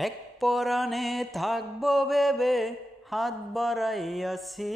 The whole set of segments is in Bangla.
এক পরাণে থাকব ভেবে হাত বাড়াইয়াছি।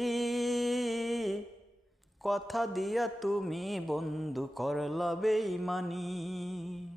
কথা দিয়া তুমি বন্ধু করলা বেইমানি।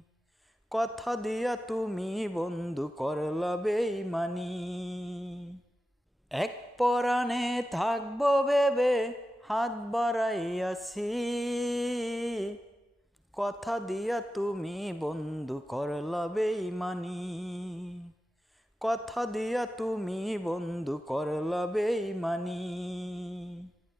কথা দিয়া তুমি বন্ধু করলা বেইমানি। এক পরাণে থাকব ভেবে হাত বাড়াইয়াছি। কথা দিয়া তুমি বন্ধু করলা বেইমানি। কথা দিয়া তুমি বন্ধু করলা বেইমানি।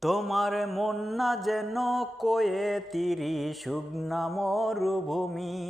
তোমার মন না যেন কয়ে তিরি শুকনা মরুভূমি।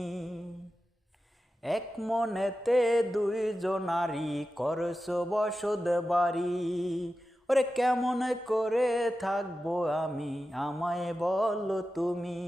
এক মনেতে দুইজনারি করস বসদ বাড়ি। ওরে কেমন করে থাকব আমি, আমায় বলো তুমি?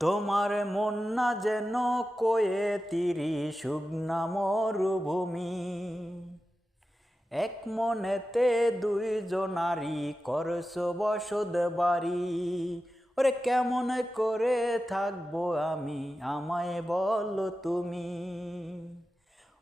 তোমার মন না যেন কয়ে তিরি শুকনা মরুভূমি। এক মনেতে দুইজনারি করস বসদ বাড়ি। ওরে কেমন করে থাকব আমি, আমায় বলো তুমি।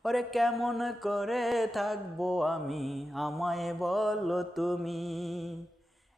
ওরে কেমন করে থাকব আমি, আমায় বলো তুমি।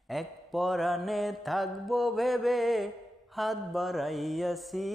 এক পরাণে থাকব ভেবে হাত বাড়াইয়াছি।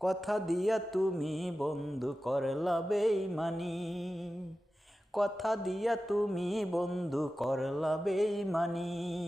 কথা দিয়া তুমি বন্ধু করলা বেইমানি। কথা দিয়া তুমি বন্ধু করলা বেইমানি।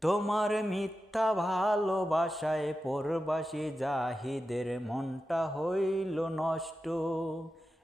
তোমার মিথ্যা ভালোবাসায় পরবাসী জাহিদের মনটা হইল নষ্ট।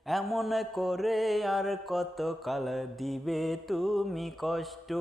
এমন করে আর কতকাল দিবে তুমি কষ্ট?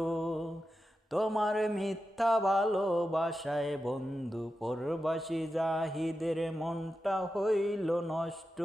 তোমার মিথ্যা ভালোবাসায় বন্ধু পরবাসী জাহিদের মনটা হইল নষ্ট।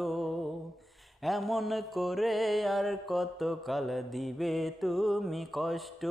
এমন করে আর কতকাল দিবে তুমি কষ্ট?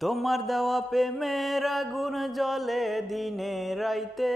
তোমার দেওয়া প্রেমের আগুন জলে দিনে রাইতে।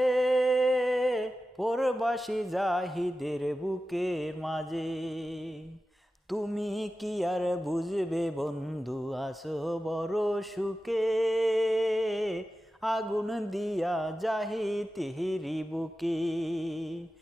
পরবাসী জাহিদের বুকের মাঝে তুমি কি আর বুঝবে বন্ধু? আসো বড় সুখে। আগুন দিয়া যাহি তিহিরি বুকে।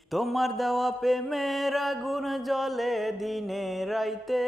তোমার দেওয়া প্রেমের আগুন জলে দিনে রাইতে।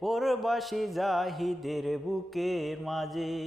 পরবাসী জাহিদের বুকের মাঝে।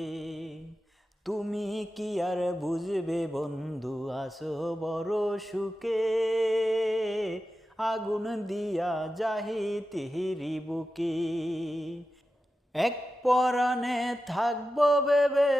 তুমি কি আর বুঝবে বন্ধু? আসো বড় সুখে। আগুন দিয়া যাহি তিহিরি বুকে। এক পরাণে থাকব ভেবে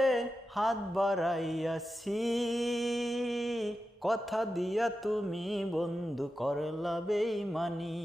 হাত বাড়াইয়াছি। কথা দিয়া তুমি বন্ধু করলা বেইমানি।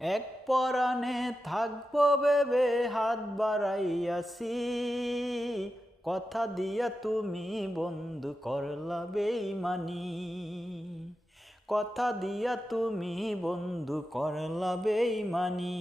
এক পরাণে থাকব বেবে হাত বাড়াইয়াছি। কথা দিয়া তুমি বন্ধু করলা বেইমানি। কথা দিয়া তুমি বন্ধু করলা বেইমানি।